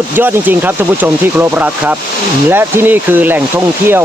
สุดยอดจริง ๆ ครับท่านผู้ชมที่เคารพรักครับ และที่นี่คือแหล่งท่องเที่ยว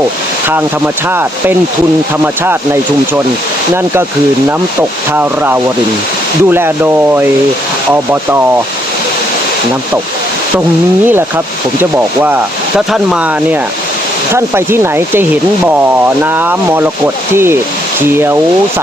ทางธรรมชาติ เป็นทุนธรรมชาติในชุมชน นั่นก็คือน้ำตกทาราวริน ดูแลโดยอบตน้ำตก ตรงนี้แหละครับ ผมจะบอกว่าถ้าท่านมาเนี่ยท่านไปที่ไหนจะเห็นบ่อน้ำมรกตที่เขียวใส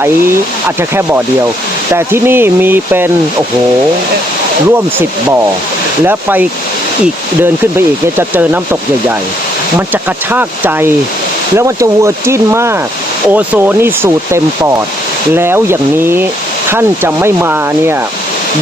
อาจจะแค่บ่อเดียว แต่ที่นี่มีเป็น โอ้โห ร่วมสิบบ่อ แล้วไป อีกเดินขึ้นไปอีกเนี่ยจะเจอน้ำตกใหญ่ ๆ มันจะกระชากใจ แล้วมันจะเวอร์จิ้นมาก โอโซนนี่สูดเต็มปอด แล้วอย่างนี้ท่านจะไม่มาเนี่ย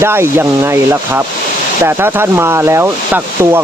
ได้ยังไงล่ะครับ แต่ถ้าท่านมาแล้วตักตวง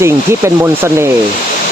สิ่งที่เป็นมนต์เสน่ห์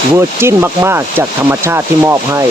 เวอร์จินมากๆ จากธรรมชาติที่มอบให้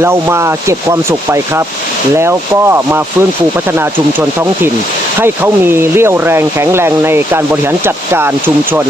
เรามาเก็บความสุขไปครับ แล้วก็มาฟื้นฟูพัฒนาชุมชนท้องถิ่นให้เขามีเรี่ยวแรงแข็งแรงในการบริหารจัดการชุมชน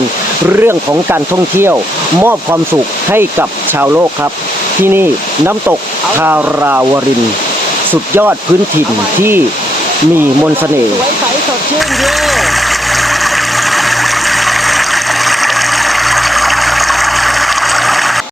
เรื่องของการท่องเที่ยว มอบความสุขให้กับชาวโลกครับ ที่นี่น้ำตกคาราวริน สุดยอดพื้นถิ่นที่มีมนสเสน่ห์สวยใสสดชื่นเย่